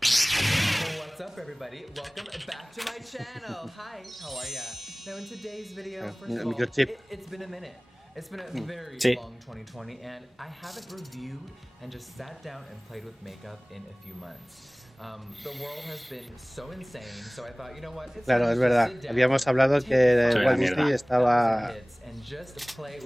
Everybody? Welcome back to my channel. Hi, how are ya? Now, in today's video, first of all, it, it's been a minute. It's been a very Sí. long 2020, and I haven't reviewed and just sat down and played with makeup in a few months. Um, the world has been so insane, so I thought, you know what? It's Claro, es verdad. Habíamos hablado que Walt. Disney estaba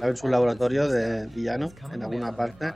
en su laboratorio de stuff villano that's come en alguna parte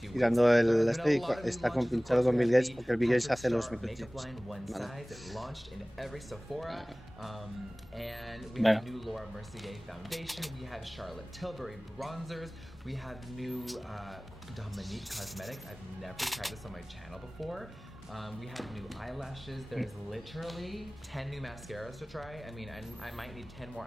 tirando el este y está compinchado con Bill Gates porque el Bill Gates hace los microchips. makeup line one Vale. size. It launched in every Sephora. Um, and we Bueno. have new Laura Mercier foundation. We have Charlotte Tilbury bronzers. We have new uh, Dominique cosmetics. I've never tried this on my channel before. Um, we have new eyelashes. There's literally 10 new mascaras to try. I mean, I, I might need 10 more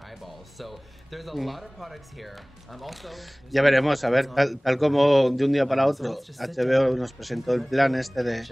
eyeballs. So there's a Mm. lot of products here. Um, also, Ya veremos, a ver, tal, tal como de un día para otro HBO nos presentó el plan este de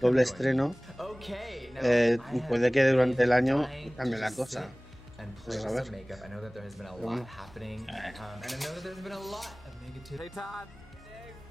doble estreno, Okay, now, eh, puede que durante el año cambie la cosa. And play Pues a with some makeup. I know that there has been a lot happening, um, and I know that there's been a lot of negativity. Hey Todd.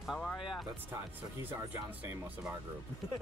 How are ya? That's Todd, so he's our John Stamos of our group.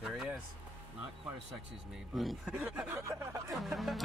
There he is. Not quite as sexy as me, but.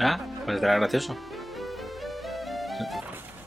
Ah, pues estará gracioso.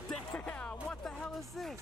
Damn, what the hell is this?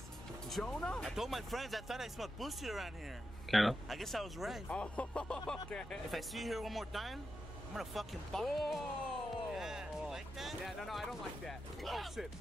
Jonah? I told my friends I thought I smelled pussy around here. Claro. I guess I was right. Oh, okay. If I see you here one more time, I'm gonna fucking bop. Oh. Yeah, you like that? Yeah, no, no, I don't like that. Oh shit.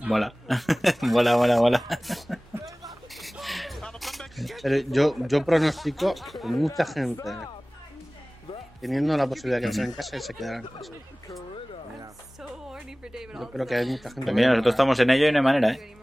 Mola. mola, mola, mola. Pero yo, yo pronostico que mucha gente, teniendo la posibilidad de quedarse en casa, se quedará en casa. Yo creo que hay mucha gente Pues mira, nosotros estamos en ello y no hay manera, ¿eh?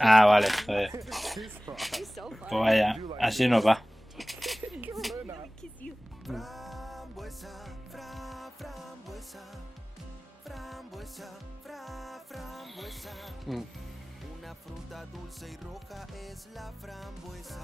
Ah, vale. joder. Pues vaya, así nos va. Mm. Una fruta dulce y roja es la frambuesa.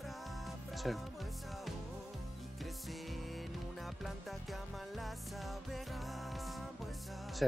Frambuesa, Sí. frambuesa, oh. Y crece en una planta que aman las abejas. Frambuesa, Sí.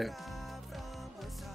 frambuesa,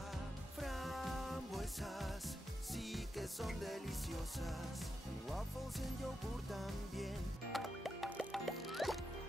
frambuesas, sí que son deliciosas. Waffles en yogur también.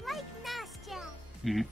Like Nastya. Ujú.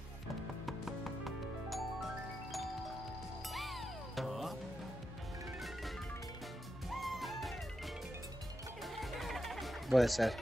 Puede ser.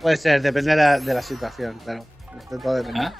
Puede ser, depende de la, de la situación, claro. Esto todo depende. Ah,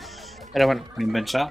Pero bueno. bien pensado.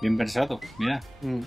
Bien pensado, mira. mm.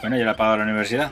Bueno, yo le he pagado la universidad.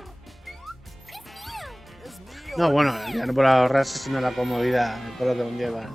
No, bueno, ya no por ahorrarse, sino la comodidad, todo lo que conlleva.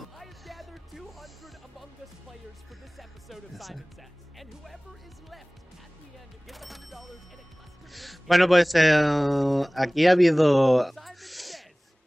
Bueno, pues eh, aquí ha habido.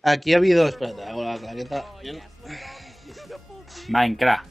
Aquí ha habido. Espérate, hago la claqueta. Minecraft.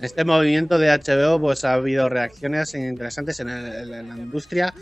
Este movimiento de HBO, pues ha habido reacciones interesantes en, el- en la industria,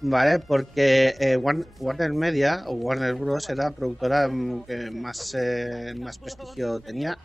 ¿vale? Porque eh, Warn- Warner Media o Warner Bros. era la productora mm, que más, eh, más prestigio tenía,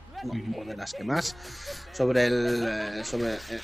o de las que más, sobre el. eh, sobre. eh,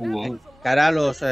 en cara a los.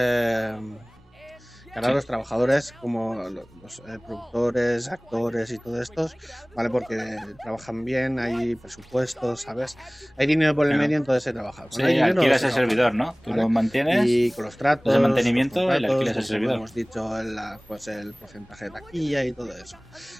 Cara a Sí. los trabajadores como lo- los eh, productores, actores y todo esto, ¿vale? Porque trabajan bien, hay presupuestos, ¿sabes? Hay dinero por el Claro. medio, entonces se trabaja. Sí, hay dinero, alquilas el servidor, ¿no? Tú ¿vale? lo mantienes. Y con los tratos, el mantenimiento los y le alquilas el contratos, servidor. Hemos dicho, el, pues el porcentaje de taquilla y todo eso.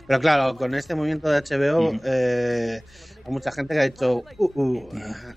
Pero claro, con este movimiento de HBO, Ujú. eh, hay mucha gente que ha dicho, uh, uh,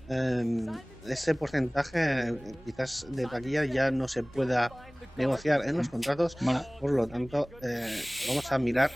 em, ese porcentaje quizás de taquilla ya no se pueda negociar en los contratos, por lo tanto, eh, vamos a mirar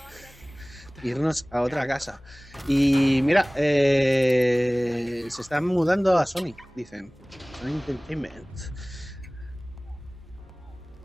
irnos a otra casa. Y mira, eh, se están mudando a Sony, dicen. Sony Entertainment.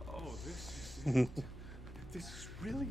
Oh, this is it. this is really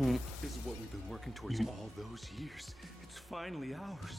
Mm. This is what we've been working towards all those years. It's finally ours.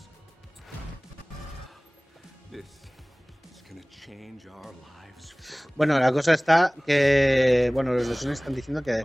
This is gonna change our lives. Bueno, la cosa está que, bueno, los de Sony están diciendo que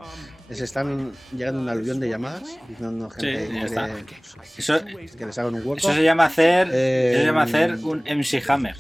les están llegando un aluvión de llamadas, diciendo gente Sí, que, ya está. quiere- Eso, que les hagan un hueco. eso se llama hacer. Eh, eso se llama hacer un MC Hammer.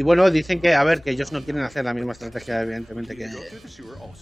Y bueno, dicen que, a ver, que ellos no quieren hacer la misma estrategia, evidentemente, que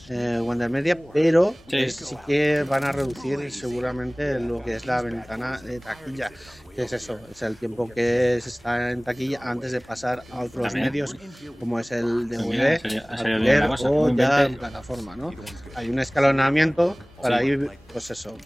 eh, Wonder Media, pero Sí. eh, sí que van a reducir seguramente lo que es la ventana de taquilla. Que es eso, es el tiempo que se está en taquilla antes de pasar a otros También. medios, como es el DVD, alquiler o ya en plataforma, ¿no? Hay un escalonamiento para Sí. ir, pues eso.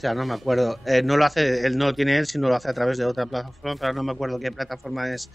O sea, no me acuerdo. Eh, no lo hace, él no lo tiene él, sino lo hace a través de otra plataforma, pero no me acuerdo qué plataforma es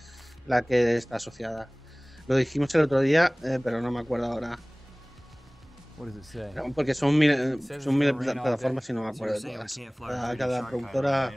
la que está asociada. Lo dijimos el otro día, eh, pero no me acuerdo ahora. What does it say? No, Porque son mil, son mil pla- plataformas y no me acuerdo de todas. Cada, cada productora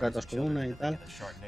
tratos con una y tal.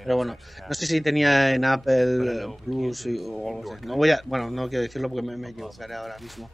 Pero bueno, no sé si tenía en Apple Plus y- o algo así. No voy a, bueno, no quiero decirlo porque me, me equivocaré ahora mismo.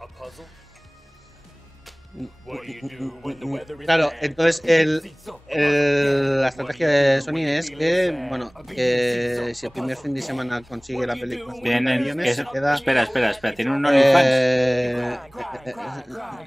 Claro, entonces el, el- la estrategia de Sony es que, bueno, que si el primer fin de semana consigue la película 50 Vienen, millones, que se queda espera, espera, espera. Tiene un OnlyFans. eh, eh,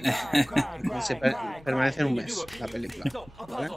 eh, se per- permanece en un mes la película. ¿vale?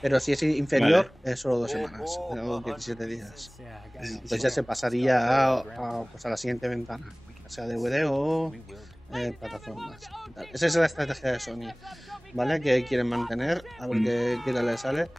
Pero si es inferior, es solo dos semanas, o 17 días. Entonces ya se pasaría a, a, pues a la siguiente ventana, sea DVD o eh, plataformas. tal. Esa es la estrategia de Sony, ¿vale? Que quieren mantener, a ver Mm. qué, qué tal le sale.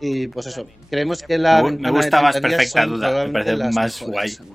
Y pues eso, creemos que la Me gusta más 30 días Perfecta Duda, me parece más mejores. guay.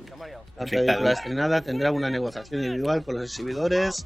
La película estrenada tendrá una negociación individual con los exhibidores.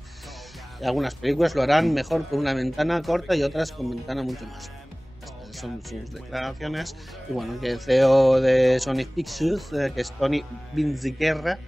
Algunas películas lo harán mejor con una ventana corta y otras con ventana mucho más. Estas son sus declaraciones. Y bueno, que el CEO de Sony Pictures, eh, que es Tony Vinziquerra,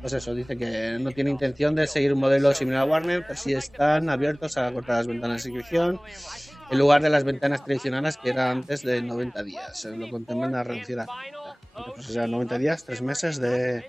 pues eso, dice que no tiene intención de seguir un modelo similar a Warner, pero sí están abiertos a cortar las ventanas de suscripción en lugar de las ventanas tradicionales que eran antes de 90 días. Eh, Lo contemplan a reducir a pues, o sea, 90 días, 3 meses de...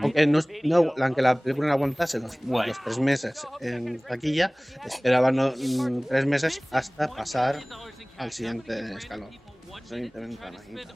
Aunque, no, no- aunque la película no aguantase los, los tres meses en taquilla, esperaban no, mm, tres meses hasta pasar al siguiente escalón. Siguiente ventana y tal.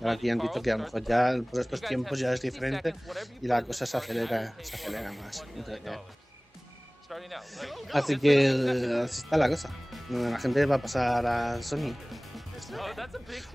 Ahora aquí han dicho que a lo mejor ya por estos tiempos ya es diferente y la cosa se acelera, se acelera más. Así que eh, así está la cosa. La gente va a pasar a Sony.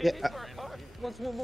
Yeah, ah, What's one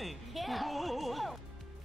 it's bouncing. Whoa.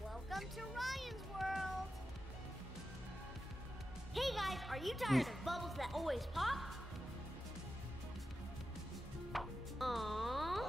Welcome to Ryan's World. Hey guys, are you tired of bubbles that always pop? Aww.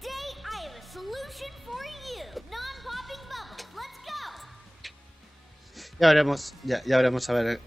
Today I have a solution for you. Non-popping bubbles. Let's go. ya veremos, ya, ya veremos a ver.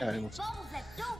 Ya veremos.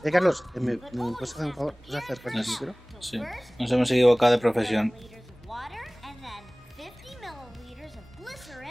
Eh, Carlos, eh, ¿me, me puedes hacer un favor? ¿Puedes acercarte al micro? Sí. Nos hemos equivocado de profesión.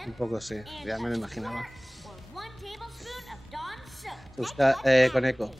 Un poco sí, ya me lo imaginaba. or one tablespoon of Dawn soap. Se busca eh, con eco.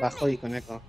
Bajo y con eco.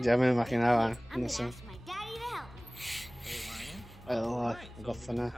Ya me lo imaginaba, I'm no sé. Oh, gozona.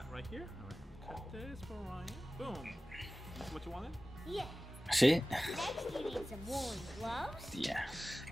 Yeah.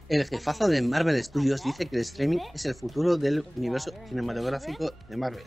El jefazo de Marvel Studios dice que el streaming es el futuro del universo cinematográfico de Marvel.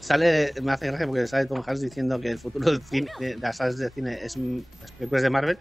Sale, me hace gracia porque sale Tom Hanks diciendo que el futuro del cine, de las salas de cine es mm, las películas de Marvel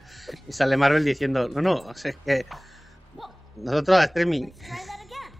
y sale Marvel diciendo, no, no, o sea, es que nosotros streaming.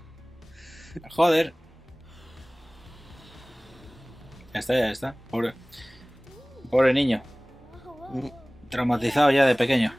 Joder. Ya está, ya está. Pobre. Pobre niño. Traumatizado ya de pequeño.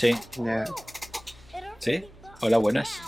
Sí. Sí. Hola, buenas.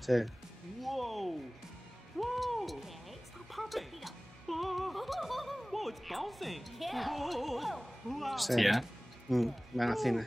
Sí. Whoa. Whoa. Stop popping. Whoa. Whoa, it's bouncing. Whoa. Wow. Sí. Tía. Mm, van al cine.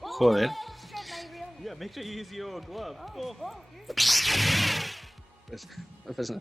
Joder. Yeah, make sure you use your glove. Pues, pues,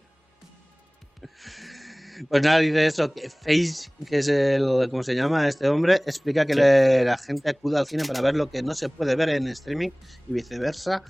pues nada, dice eso, que Face, que es el, ¿cómo se llama este hombre? Explica que Sí. le- la gente acude al cine para ver lo que no se puede ver en streaming y viceversa.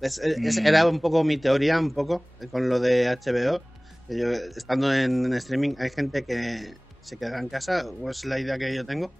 Es- es- Mm. Era un poco mi teoría, un poco, con lo de HBO. que yo, estando en, en streaming, hay gente que se quedará en casa, o es la idea que yo tengo.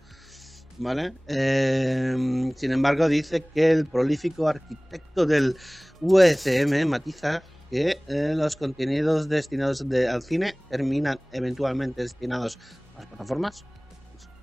¿Vale? Eh, sin embargo, dice que el prolífico arquitecto del UECM matiza que eh, los contenidos destinados de- al cine terminan eventualmente destinados a las plataformas.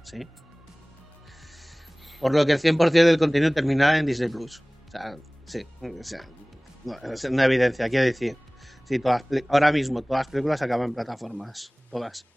Sí. Por lo que el 100% del contenido terminará en Disney Plus. O sea, sí. O sea, es una evidencia, quiero decir. Sí, todas, ahora mismo todas las películas acaban en plataformas. Todas.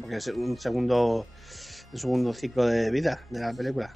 Porque es un segundo, un segundo ciclo de vida de la película.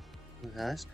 ¿Sabes?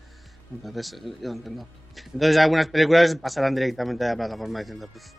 Entonces, eh, yo entiendo. Entonces, algunas películas pasarán directamente a la plataforma diciendo pues,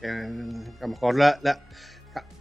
que, a lo mejor la,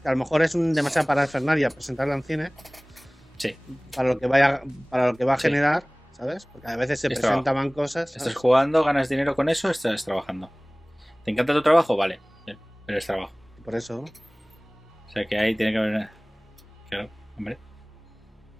a lo mejor es un demasiado para Fernaria presentarla en cine Sí. para lo que vaya para lo que va a Sí. generar, ¿sabes? Porque a veces se Es trabajo. presentaban cosas. Estás jugando, ganas dinero con eso, estás trabajando. ¿Te encanta tu trabajo? Vale, pero es trabajo. Por eso, O sea que ahí tiene que haber. Claro, hombre.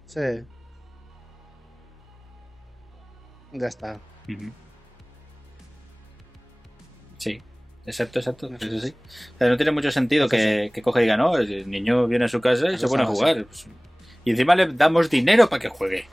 sí. Ya está. Ujú. Sí, exacto, exacto. Eso sí. O sea, no tiene mucho sentido que, que coja y diga, no, el niño viene a su casa y Eso se pone a así. jugar. Pues, y encima le damos dinero para que juegue.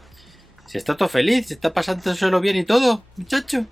Si está todo feliz, si está pasándoselo bien y todo, muchacho.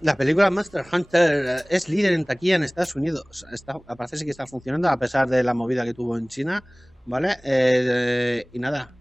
La película Monster Hunter es líder en taquilla en Estados Unidos. Está, parece que está funcionando a pesar de la movida que tuvo en China, ¿vale? Eh, y nada,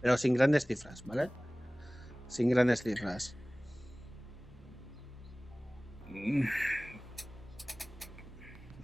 pero sin grandes cifras, ¿vale? Sin grandes cifras.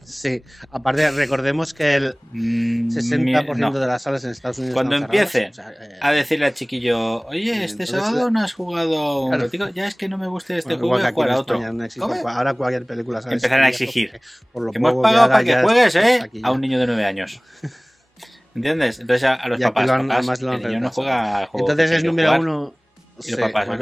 Sí, aparte recordemos que el 60% Mm, no. de las salas en Estados Unidos Cuando empiece o sea, eh, a decirle al chiquillo, oye, Sí, este sábado no has jugado Claro. ya es que no me gusta este bueno, juego, jugar a otro. No ahora cualquier película sale Empezarán a exigir. porque por lo Que hemos pagado para que juegues, es ¿eh? A un niño de 9 años. ¿Entiendes? Entonces a, los papás, lo han- papás, además lo han el niño no juega al juego Entonces es número jugar. uno. Y los sí, papás, bueno,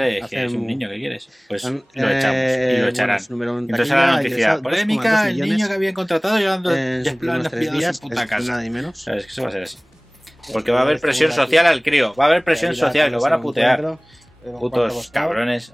hombre, que es un niño, ¿qué quieres? Pues lo echamos y eh, lo bueno, echarán. en Entonces ahora la noticia, ingresado polémica, 2,2 el niño que habían contratado llevando en sus primeros tres días, su puta es casa. nada ni menos. ¿Sabes? Que eso va a ser así. Porque va a haber presión social al crío, va a haber presión social, lo van a putear. encuentro, pero ¿cuánto Putos cabrones.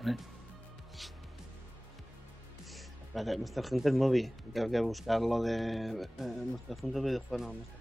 Espérate, Monster Hunter Movie. Tengo que buscarlo de. Eh, Monster Hunter videojuego, no. Monster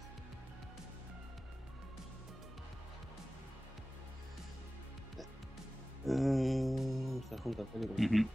Película. Ujú.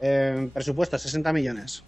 Eh, presupuesto 60 millones.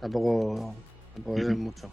Tampoco, tampoco es mucho.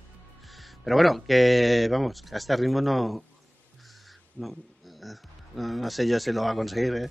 Pero bueno, que vamos, que a este ritmo no. No, no, no sé yo si lo va a conseguir, ¿eh?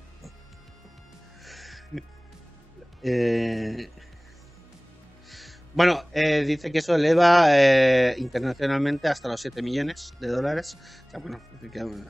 Eh, bueno, eh, dice que eso eleva eh, internacionalmente hasta los 7 millones de dólares. O sea, bueno,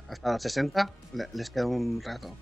hasta los 60 le- les queda un rato.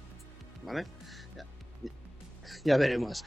¿Vale? Ya, ya veremos.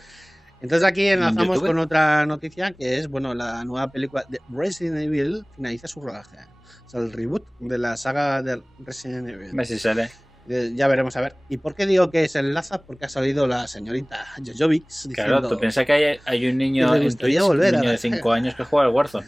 Entonces aquí enlazamos con otra noticia que es, bueno, la nueva película de Resident Evil finaliza su rodaje. O sea, el reboot de la saga de Resident Evil. Ver si sale. Eh, Ya veremos a ver. ¿Y por qué digo que se enlaza? Porque ha salido la señorita Jojovic Claro, tú piensas que hay, hay un niño, en Twitch, volver un a niño de la 5 saga. años que juega al Warzone.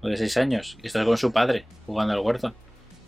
O de 6 años. Y está con su padre jugando al Warzone.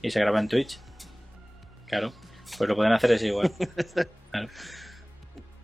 Y se graba en Twitch. Claro. Pues lo pueden hacer es igual. Claro.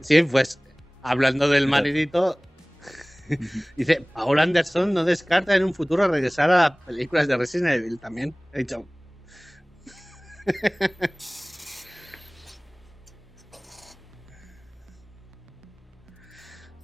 Sí, pues hablando del maridito, dice, Paul Anderson no descarta en un futuro regresar a películas de Resident Evil también. He dicho.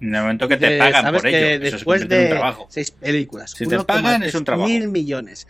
En el momento que te Dice, pagan ¿sabes por que ello, después de seis películas, Si te pagan, es un 1,3 trabajo. mil millones,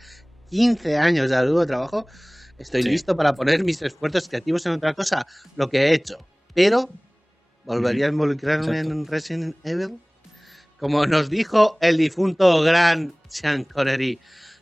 15 años de arduo trabajo, estoy Sí. listo para poner mis esfuerzos creativos en otra cosa, lo que he hecho. Pero, ¿volvería a involucrarme Exacto. en Resident Evil? Como nos dijo el difunto gran Sean Connery,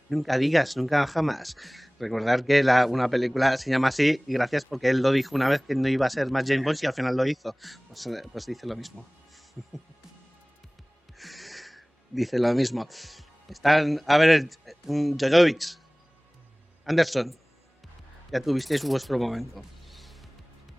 nunca digas, nunca jamás. Recordar que la- una película se llama así y gracias porque él lo dijo una vez que no iba a ser más James Bond y al final lo hizo. Pues, eh, pues dice lo mismo. dice lo mismo. Están, a ver, mm, Jojovic, Anderson, ya tuvisteis vuestro momento.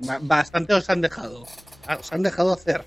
Ba- Bastante os han dejado. Ah, Os han dejado hacer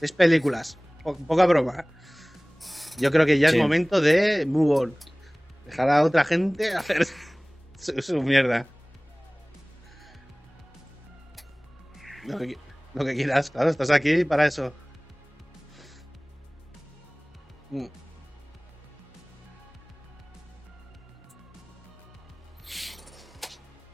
seis películas. Po- poca broma. Yo creo que ya Sí. es momento de move on. Dejar a otra gente hacer su, su mierda. Lo que, lo que quieras, claro, estás aquí para eso. Mm.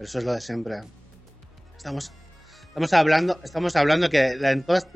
Eso es lo de siempre. Estamos, estamos hablando, estamos hablando que la, en todas.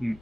Mm.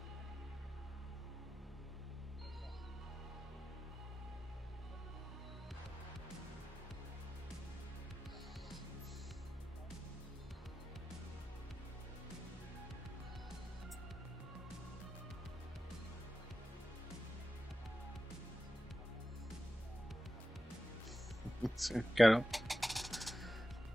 Sí. Claro.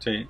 Sí.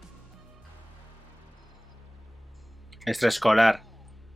Extraescolar.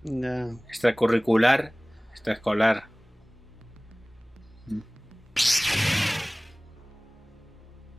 Ya. Extracurricular. Extraescolar.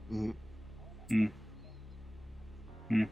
Mm. Mm. Mm.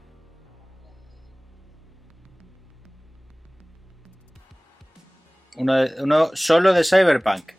Uno, de- uno solo de Cyberpunk.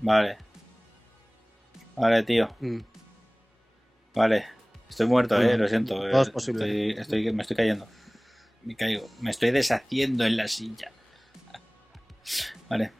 Vale. Vale, tío. Mm. Vale. Estoy muerto, eh, lo siento. todo eh, es posible. Estoy, estoy- me estoy cayendo. Me caigo. Me estoy deshaciendo en la silla. Vale.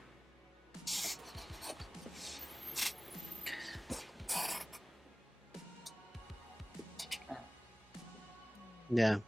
Ya.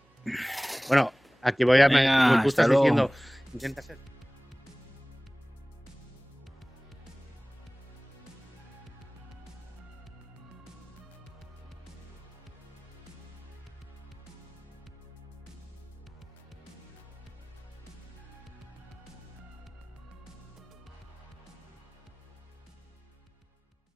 Bueno, aquí voy a. me- Venga, estás luego. diciendo, intenta ser